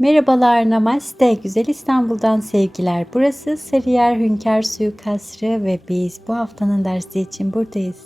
Merhabalar Namaste. Güzel İstanbul'dan sevgiler. Burası Sarıyer Hünkar Suyu Kasrı ve biz bu haftanın dersi için buradayız.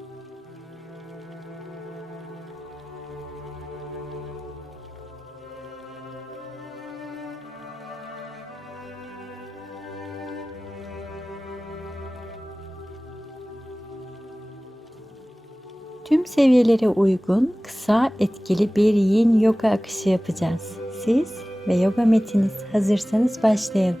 Tüm seviyelere uygun, kısa, etkili bir yin yoga akışı yapacağız. Siz ve yoga metiniz hazırsanız başlayalım.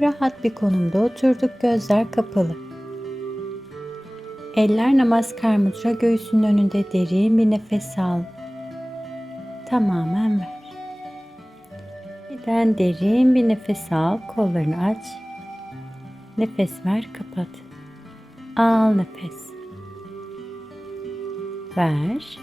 Rahat bir konumda oturduk, gözler kapalı. Eller namaskar mudra göğsünün önünde derin bir nefes al. Tamamen ver. Birden derin bir nefes al, kollarını aç. Nefes ver, kapat. Al nefes. Ver.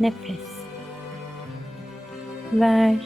Nefes. Ver.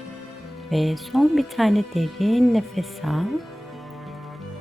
Ve son bir tane derin nefes al.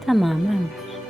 Tamamen ver.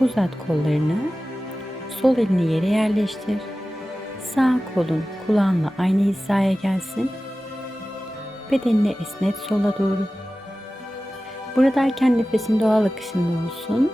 Uzat kollarını. Sol elini yere yerleştir. Sağ kolun kulağınla aynı hizaya gelsin. Bedenini esnet sola doğru. Buradayken nefesin doğal akışında olsun.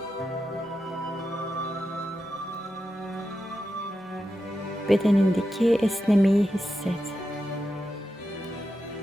Bedenindeki esnemeyi hisset.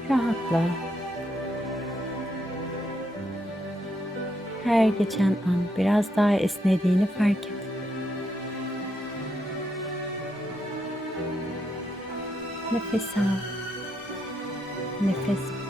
Rahatla. Her geçen an biraz daha esnediğini fark et. Nefes al. Nefes ver.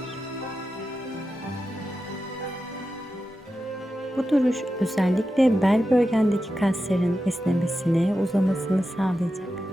Bu duruş özellikle bel bölgendeki kasların esnemesine, uzamasını sağlayacak.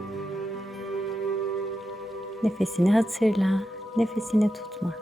Nefesini hatırla, nefesini tutma.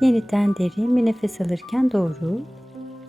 Yeniden derin bir nefes alırken doğru,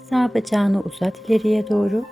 sağ bacağını uzat ileriye doğru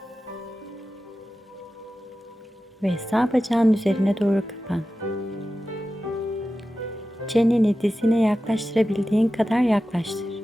ve sağ bacağın üzerine doğru kapan. Çeneni dizine yaklaştırabildiğin kadar yaklaştır.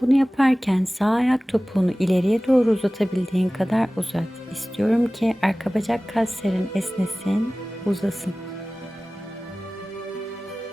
Bunu yaparken sağ ayak topuğunu ileriye doğru uzatabildiğin kadar uzat. İstiyorum ki arka bacak kasların esnesin, uzasın.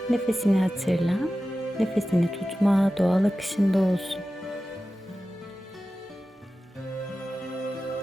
Nefesini hatırla. Nefesini tutma, doğal akışında olsun.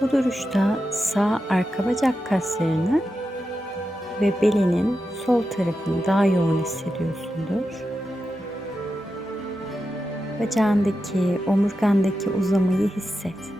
Bu duruşta sağ arka bacak kaslarını ve belinin sol tarafını daha yoğun hissediyorsundur bacağındaki, omurgandaki uzamayı hisset.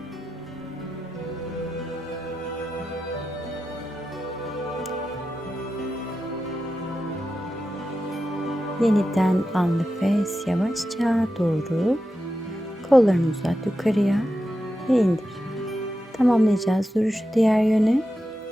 Yeniden al nefes yavaşça doğru. Kollarını uzat yukarıya ve indir. Tamamlayacağız duruşu diğer yöne.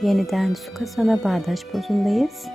Yeniden Sukhasana bağdaş pozundayız.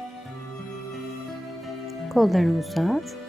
Kollarını uzat.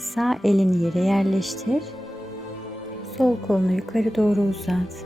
Sağ elini yere yerleştir. Sol kolunu yukarı doğru uzat.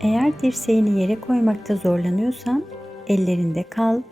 Eğer dirseğini yere koymakta zorlanıyorsan ellerinde kal.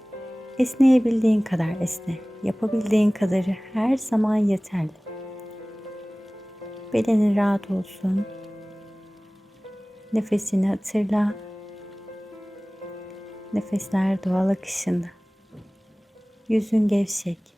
Esneyebildiğin kadar esne. Yapabildiğin kadarı her zaman yeterli. Bedenin rahat olsun. Nefesini hatırla. Nefesler doğal akışında. Yüzün gevşek.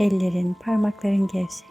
Ellerin, parmakların gevşek.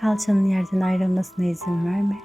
Kalçanın yerden ayrılmasına izin verme.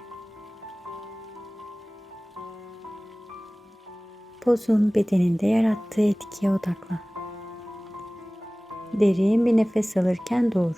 Pozun bedeninde yarattığı etkiye odaklan. Derin bir nefes alırken doğru.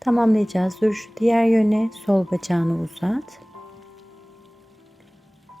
Tamamlayacağız duruşu diğer yöne sol bacağını uzat.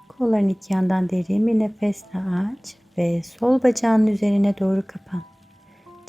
Kolların iki yandan derin bir nefesle aç ve sol bacağın üzerine doğru kapan.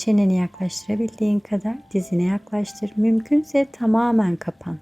Çeneni yaklaştırabildiğin kadar dizine yaklaştır. Mümkünse tamamen kapan.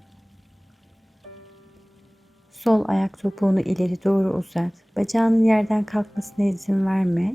Sol ayak topuğunu ileri doğru uzat. Bacağının yerden kalkmasına izin verme.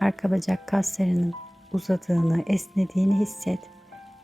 Arka bacak kaslarının uzadığını, esnediğini hisset.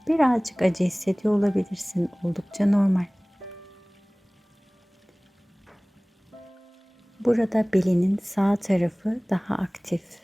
Birazcık acı hissediyor olabilirsin. Oldukça normal. Burada belinin sağ tarafı daha aktif.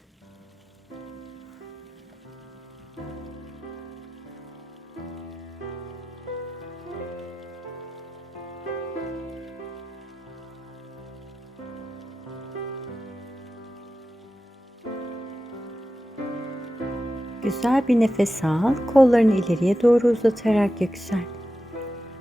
Güzel bir nefes al. Kollarını ileriye doğru uzatarak yüksel.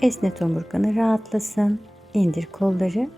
Esnet omurganı rahatlasın. İndir kolları.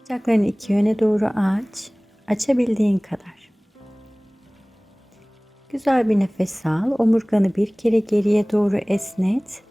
Bacaklarını iki yöne doğru aç. Açabildiğin kadar. Güzel bir nefes al. Omurganı bir kere geriye doğru esnet.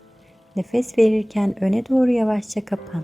Nefes verirken öne doğru yavaşça kapan.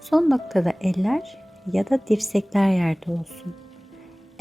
Son noktada eller ya da dirsekler yerde olsun.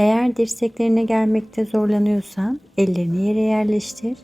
Eğer dirseklerine gelmekte zorlanıyorsan ellerini yere yerleştir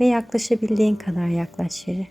ve yaklaşabildiğin kadar yaklaş yere.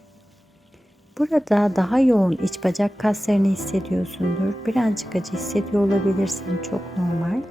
Burada daha yoğun iç bacak kaslarını hissediyorsundur. Birazcık acı hissediyor olabilirsin. Çok normal.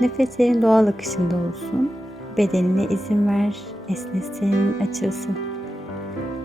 Nefeslerin doğal akışında olsun. Bedenine izin ver. Esnesin, açılsın.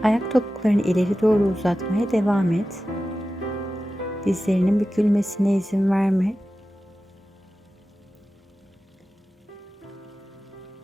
Ayak topuklarını ileri doğru uzatmaya devam et. Dizlerinin bükülmesine izin verme.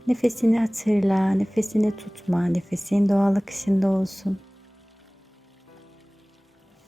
Nefesini hatırla, nefesini tutma, nefesin doğal akışında olsun.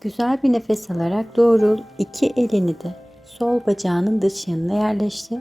Güzel bir nefes alarak doğrul. İki elini de sol bacağının dış yanına yerleştir.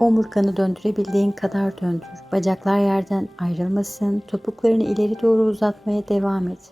Omurganı döndürebildiğin kadar döndür. Bacaklar yerden ayrılmasın. Topuklarını ileri doğru uzatmaya devam et.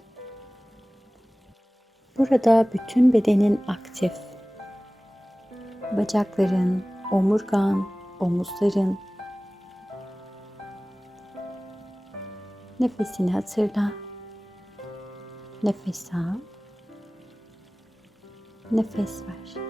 Burada bütün bedenin aktif. Bacakların, omurgan, omuzların. Nefesini hatırla. Nefes al. Nefes ver.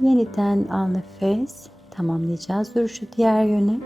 Yeniden al nefes. Tamamlayacağız duruşu diğer yöne.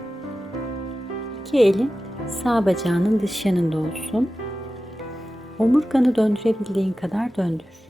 İki elin sağ bacağının dış yanında olsun. Omurganı döndürebildiğin kadar döndür.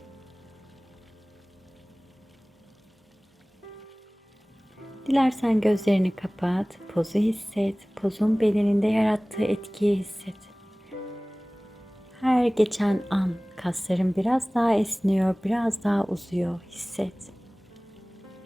Dilersen gözlerini kapat, pozu hisset, pozun bedeninde yarattığı etkiyi hisset. Her geçen an kasların biraz daha esniyor, biraz daha uzuyor, hisset.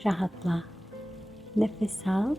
Rahatla. Nefes al.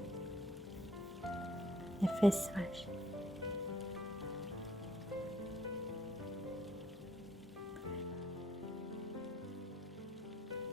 Nefes ver.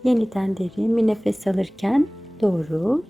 Yeniden derin bir nefes alırken doğru.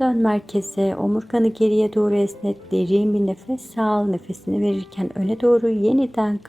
Dön merkeze, omurganı geriye doğru esnet, derin bir nefes al. Nefesini verirken öne doğru yeniden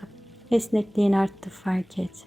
esnekliğin arttı fark et.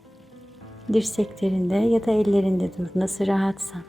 Dirseklerinde ya da ellerinde dur, nasıl rahatsan.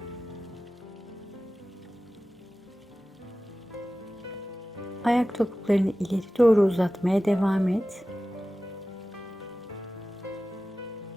Ayak topuklarını ileri doğru uzatmaya devam et.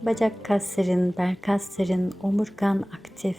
Bacak kasların, bel kasların, omurgan aktif.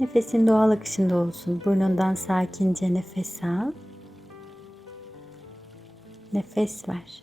Nefesin doğal akışında olsun. Burnundan sakince nefes al. Nefes ver.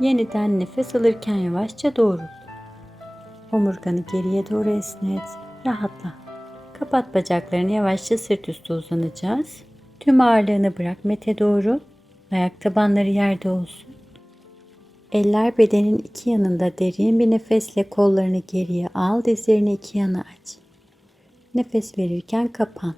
Yeniden nefes alırken yavaşça doğrul. Omurganı geriye doğru esnet. Rahatla. Kapat bacaklarını yavaşça sırt üstü uzanacağız. Tüm ağırlığını bırak mete doğru. Ayak tabanları yerde olsun. Eller bedenin iki yanında derin bir nefesle kollarını geriye al. Dizlerini iki yana aç. Nefes verirken kapan.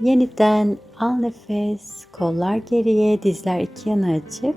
Yeniden al nefes. Kollar geriye, dizler iki yana açık.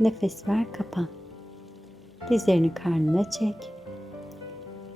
Nefes ver, kapan. Dizlerini karnına çek.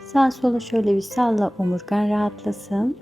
Sağ sola şöyle bir salla omurgan rahatlasın.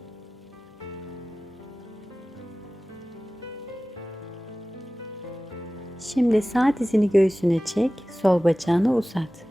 Şimdi sağ dizini göğsüne çek, sol bacağını uzat.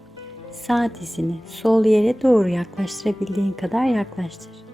Sağ dizini sol yere doğru yaklaştırabildiğin kadar yaklaştır.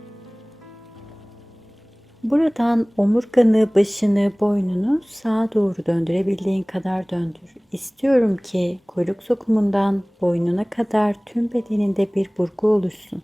Buradan omurganı, başını, boynunu sağa doğru döndürebildiğin kadar döndür. İstiyorum ki kuyruk sokumundan boynuna kadar tüm bedeninde bir burgu oluşsun.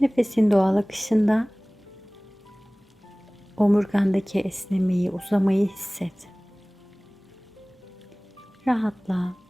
Nefesin doğal akışında omurgandaki esnemeyi, uzamayı hisset. Rahatla.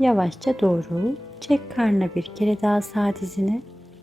Yavaşça doğru. Çek karnına bir kere daha sağ dizini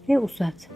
ve uzat.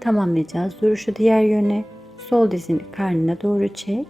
Tamamlayacağız duruşu diğer yöne. Sol dizini karnına doğru çek.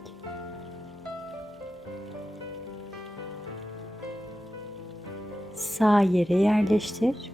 Sağ yere yerleştir.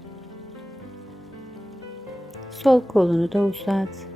Sol kolunu da uzat.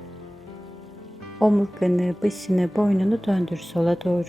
Omurganı, başını, boynunu döndür sola doğru.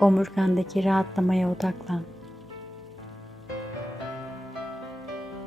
Omurgandaki rahatlamaya odaklan.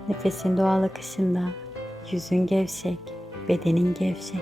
Nefesin doğal akışında yüzün gevşek, bedenin gevşek.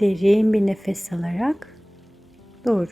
Derin bir nefes alarak doğru.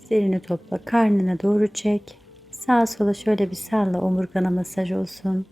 Dizlerini topla, karnına doğru çek. Sağa sola şöyle bir salla, omurgana masaj olsun.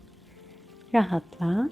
Rahatla.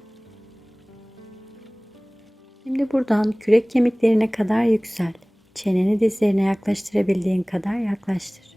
Şimdi buradan kürek kemiklerine kadar yüksel. Çeneni dizlerine yaklaştırabildiğin kadar yaklaştır.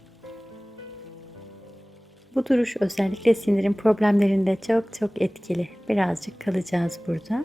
Bu duruş özellikle sindirim problemlerinde çok çok etkili. Birazcık kalacağız burada.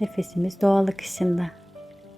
Nefesimiz doğal akışında.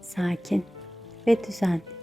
Sakin ve düzenli.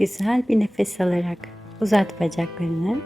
Güzel bir nefes alarak uzat bacaklarını.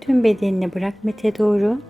Tüm bedenini bırak mete doğru.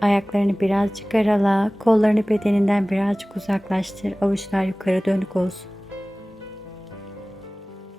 Ayaklarını birazcık arala, kollarını bedeninden birazcık uzaklaştır. Avuçlar yukarı dönük olsun.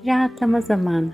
Rahatlama zamanı.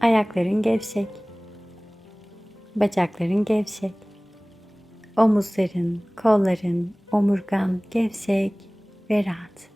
Ayakların gevşek. Bacakların gevşek. Omuzların, kolların, omurgan gevşek ve rahat.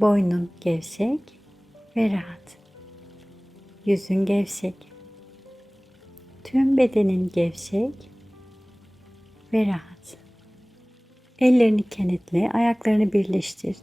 Boynun gevşek ve rahat. Yüzün gevşek. Tüm bedenin gevşek ve rahat. Ellerini kenetle, ayaklarını birleştir.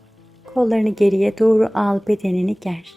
Kollarını geriye doğru al, bedenini ger.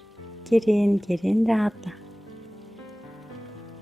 Gerin, gerin, rahatla.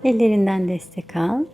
Ellerinden destek al.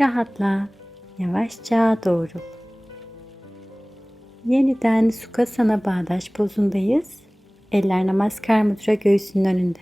Rahatla. Yavaşça doğrul. Yeniden Sukhasana bağdaş pozundayız. Eller namaskar mudra göğsünün önünde.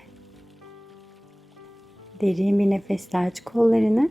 Derin bir nefesle aç kollarını.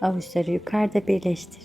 Avuçları yukarıda birleştir.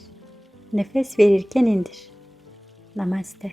Nefes verirken indir. Namaste.